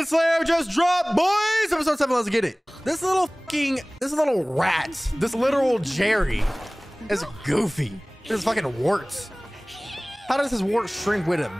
Demon Slayer just dropped, boys. Episode 7, let's get it. This little fucking, this little rat, this literal Jerry is goofy. This fucking warts. How does his wart shrink with him?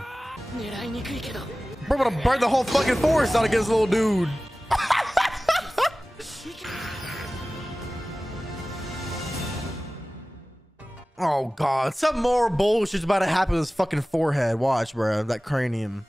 We're gonna burn the whole fucking forest out against this little dude. oh god, some more bullshit's about to happen to his fucking forehead. Watch, bro, that cranium.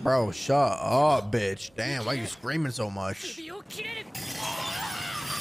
Bro, shut up, bitch. Damn, why are you screaming so much?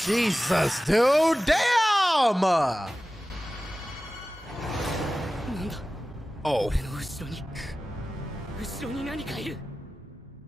Jesus, dude. Damn! Oh.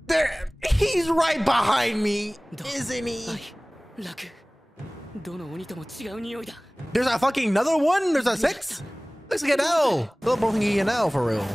There, he's right behind me, isn't he? There's a fucking another one? There's a six? Let's get L. They're both getting an L for real.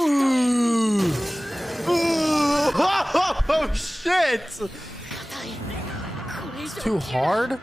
Ooh. Oh, oh, shit! It's too hard?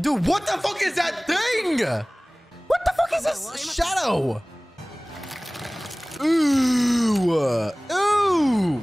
Dude, what the fuck is that thing? What the fuck is this shadow? Ooh. Ooh.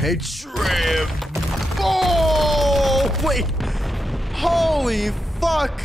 Hey, shrimp! Oh, wait. Holy fuck.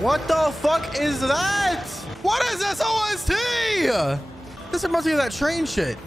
What the fuck is that? What is this OST? This reminds me of that train shit.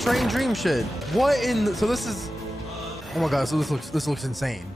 Train dream shit. What in the, so this is Oh my god, so this looks this looks insane.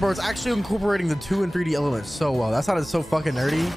Bro, it's actually incorporating the 2 and 3D elements so well. That sounded so fucking nerdy.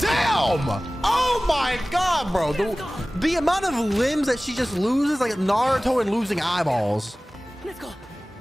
Damn! Oh my god, bro. The, the amount of limbs that she just loses, like Naruto and losing eyeballs.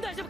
ネズ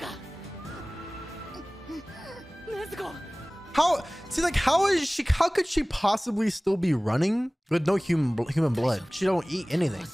How see like how is she? How could she possibly still be running with no human human blood? She don't eat anything.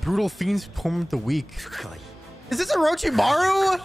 Brutal fiends torment the weak. Is this Orochimaru?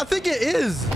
I think it is.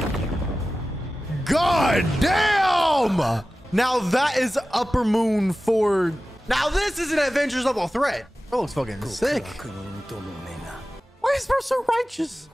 God damn! Now that is Upper Moon for. Now this is an Avengers level threat. That looks fucking sick. Why is Verse so righteous?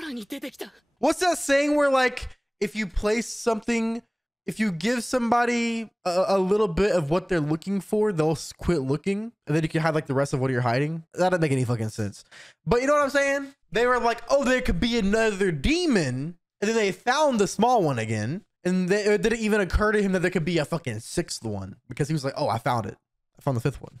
What's that saying where like if you place something, if you give somebody a, a, little bit of what they're looking for, they'll quit looking, and then you can hide like the rest of what you're hiding. That doesn't make any fucking sense. But you know what I'm saying? They were like, oh, there could be another demon, and then they found the small one again, and they, it didn't even occur to him that there could be a fucking sixth one because he was like, oh, I found it. I found the fifth one,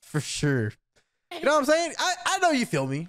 for sure. You know what I'm saying? I, I know you feel me.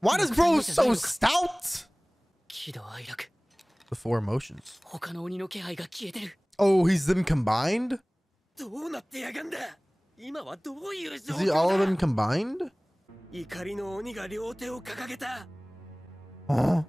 Why does bro so stout? The four emotions. Oh, he's them combined? Is he all of them combined? Huh?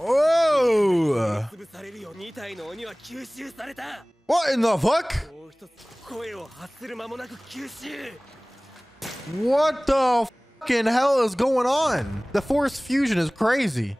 Oh! What in the fuck? What the fucking hell is going on? The force fusion is crazy.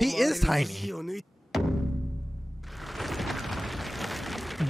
He is tiny.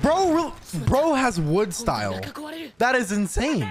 Bro, bro has wood style. That is insane.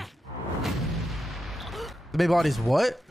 The main body's what?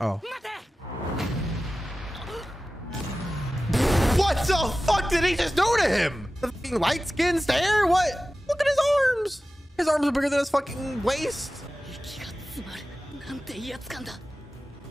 Oh. What the fuck did he just do to him? The fucking light skin stare? What? Look at his arms. His arms are bigger than his fucking waist.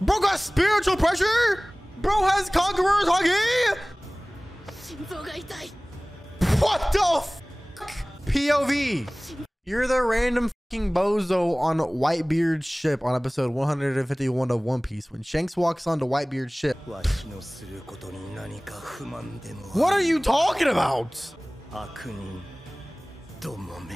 Bro got spiritual pressure? Bro has conqueror's haki? What the fuck? POV. You're the random bozo on Whitebeard's ship on episode 151 of One Piece when Shanks walks onto Whitebeard's ship. What are you talking about?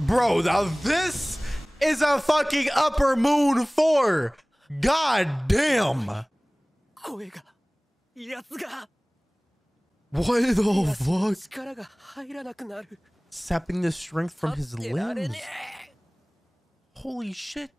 Bro, now this is a fucking upper moon 4. God damn. What the fuck? Sapping the strength from his limbs holy shit.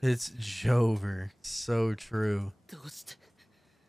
It's Jover. So true.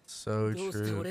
So true.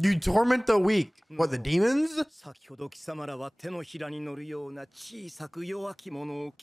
You torment the weak. What, the demons?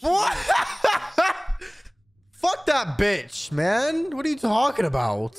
What? Fuck that bitch, man. What are you talking about?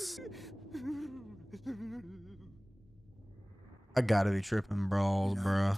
I gotta be tripping brawls, bro.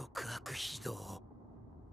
という極悪非道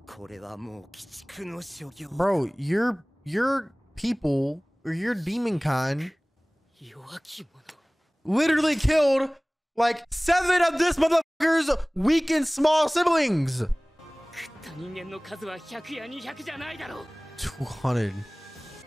これはもう鬼畜の所業 Bro, your your people or your demon kind 弱き者 literally killed like seven of this motherfucker's weak and small siblings. 食った人間の数は100や200じゃないだろう200.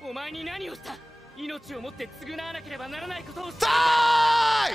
お前に何をした命をもって償わなければならないことをして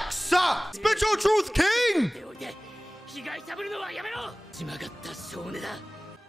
Stop! Spit your truth, king!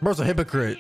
Bro's a hypocrite.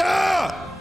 Ah!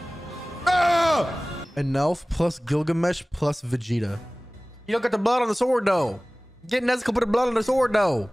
Ah! Enough plus Gilgamesh plus Vegeta. You don't got the blood on the sword though. Get Nezuko put the blood on the sword though.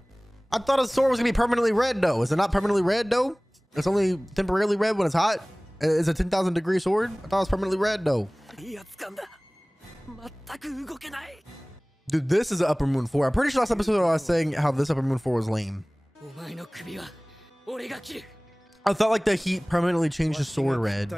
I thought his sword was gonna be permanently red though. Is it not permanently red though? It's only temporarily red when it's hot. Uh, it's a 10,000 degree sword. I thought it was permanently red though. Dude, this is Upper Moon 4. I'm pretty sure last episode I was saying how this Upper Moon 4 was lame. I felt like the heat permanently changed the sword red.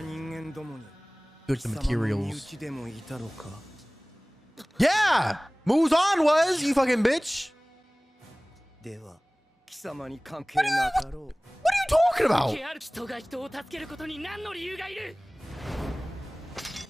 Like the materials. Yeah! Moves on was, you fucking bitch! What are you, what are you talking about?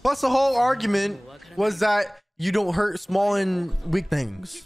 Plus the whole argument was that you don't hurt small and weak things.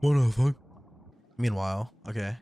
What the fuck? Meanwhile, okay.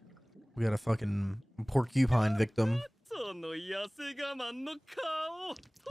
We got a fucking porcupine victim.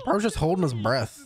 Probably just holding his breath.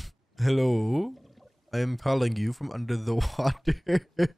Hello? I am calling you from under the water.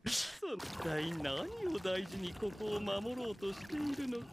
そ一体何を大事にここを守ろうとしているのか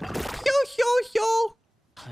yo, yo, yo.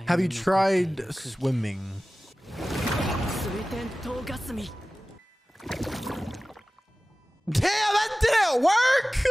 Have you tried swimming? 水天島ガスミ Damn, that didn't work!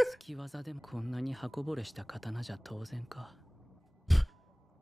気技でもこんなに刃こぼれした刀じゃ当然か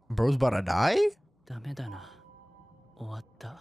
Bro's about to die? ダメだな 終わった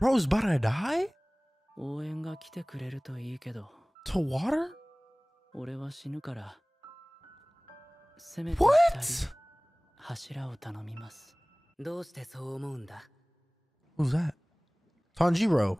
Bro's about to die? 応援が来てくれるといいけど To water? 俺は死ぬからせめて What? 二人柱を頼みますどうしてそう思うんだ Who's that? Tanjiro.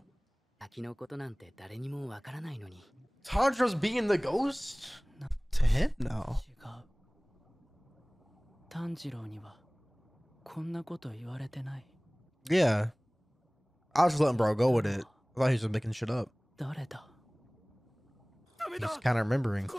先のことなんて誰にもわからないのに Tanjiro's being the ghost? To him? No. 違う炭治郎にはこんなこと言われてない yeah. I was just letting bro go with it. I thought he was just making shit up. Just kind of remembering.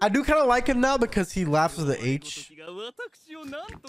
I do kind of like him now because he laughs with the H.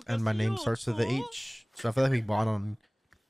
And my name starts with the H. So I feel like we bond on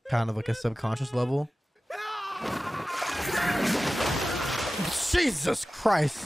kind of like a subconscious level. Jesus Christ.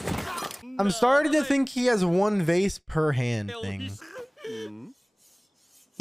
I'm starting to think he has one vase per hand thing.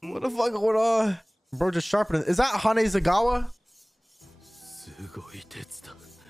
What the fuck going on? Bro, just sharpening. Is that Haganezuka?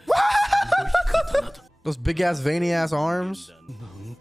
Those big ass veiny ass arms. Hmm.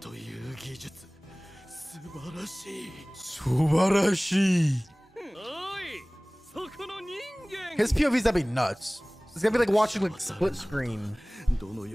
His POVs that be nuts. It's gonna be like watching like split screen,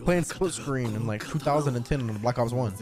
playing split screen in like 2010 in Black Ops One.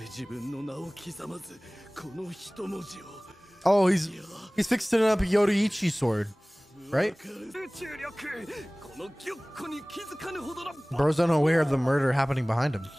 Oh, he's he's fixing up Yoriichi sword, right? Bro's unaware of the murder happening behind him.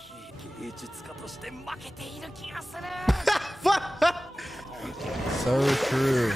so true.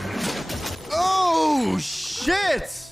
Oh shit!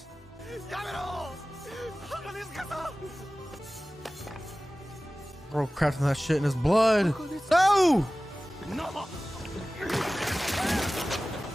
Bro crafting that shit in his blood. Oh!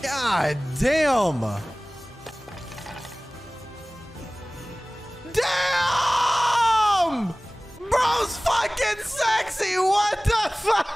God damn! Damn! Bro's fucking sexy! What the fuck?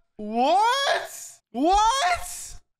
What? What?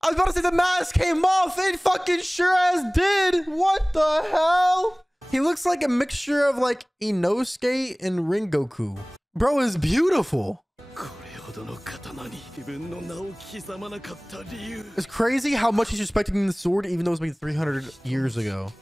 I was about to say the mask came off. It fucking sure as did. What the hell? He looks like a mixture of like Inosuke and Rengoku. Bro is beautiful. It's crazy how much he's respecting the sword even though it was made 300 years ago.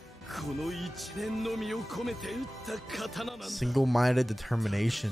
Single-minded determination.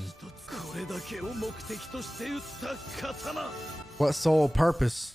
What sole purpose?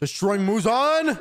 Destroying Muzan?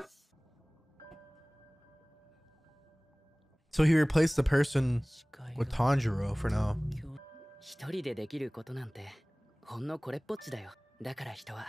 So he replaced the person with Tanjiro for now. 一人でできることなんてほんのこれっぽっちだよだから人は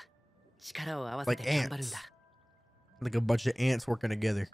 力を合わせ Like て頑張るん ants. だ Like a bunch of ants working together.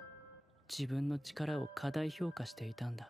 自分の力を過大評価していたんだ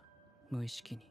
無意識に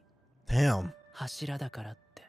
Damn. 柱だからって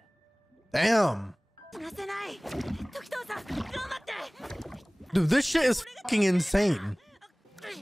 Damn. なせない時藤さん頑張って Dude, this shit is fucking insane.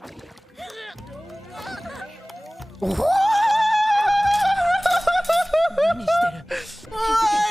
What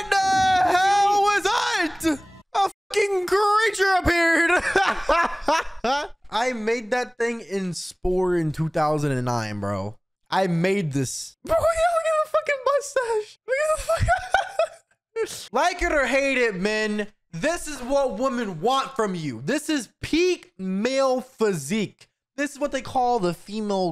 the hell was that? A fucking creature appeared. I made that thing in Spore in 2009, bro. I made this. Bro, look at the fucking mustache. Look at the fucking. like it or hate it, men. This is what women want from you. This is peak male physique. This is what they call the female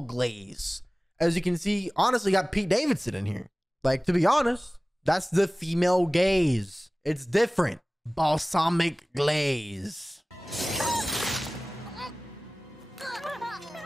glaze. As you can see, honestly, got Pete Davidson in here. Like, to be honest, that's the female gaze. It's different. Balsamic glaze.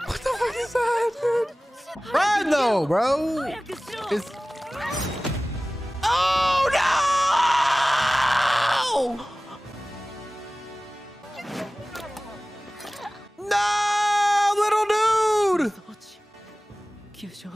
What the fuck is that, dude? Though, bro. It's...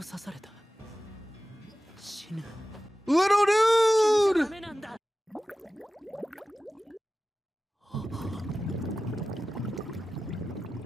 を刺された死ぬ Little dude! ダメなんだ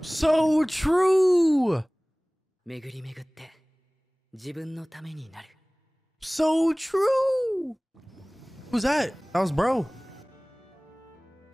So true. 巡り巡って自分のためになる So true. Who's that? That was bro.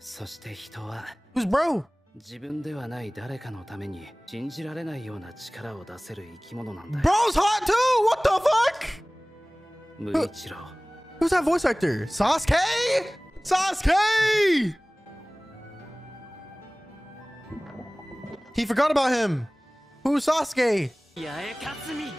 そして人は Who's bro? 自分ではない誰かのために信じられないような力を出せる生き物なんだ Bro's hot too. What the fuck? 無一郎 Who's that voice actor? Sasuke? Sasuke! He forgot about him. Who's Sasuke? 八重克美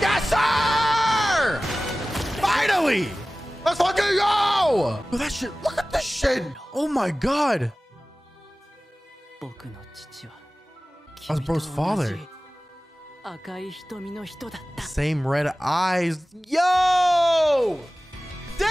Yes, sir! Finally! Let's fucking go! Oh, that shit. Look at this shit. Oh my god. I was bro's father. Same red eyes. Yo! Damn!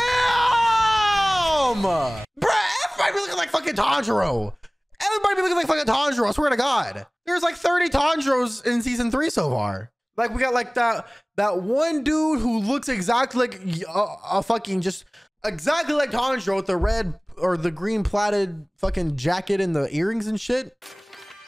Bruh, everybody be looking like fucking Tanjiro. Everybody be looking like fucking Tanjiro. I swear to God. There's like 30 Tanjiros in season three so far. Like we got like that that one dude who looks exactly like a, a fucking just exactly like Tanjiro with the red or the green plaited fucking jacket and the earrings and shit.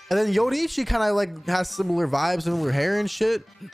And then Yoriichi kind of like has similar vibes, and her hair and shit. You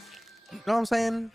know what I'm saying?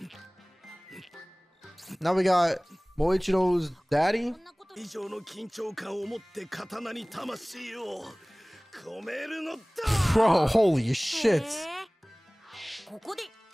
Now we got Muichiro's daddy. Bro, holy shit.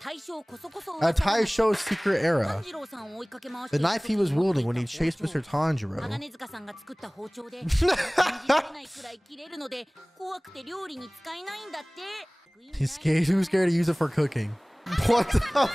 A Taisho's secret era. The knife he was wielding when he chased Mr. Tanjiro. He's scared, too scared to use it for cooking. What the?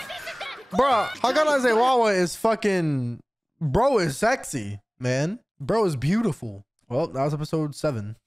Bro, Haganezuka is fucking... Bro is sexy, man. Bro is beautiful. Well, that was episode seven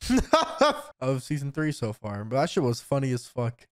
of season three so far. But that shit was funny as fuck.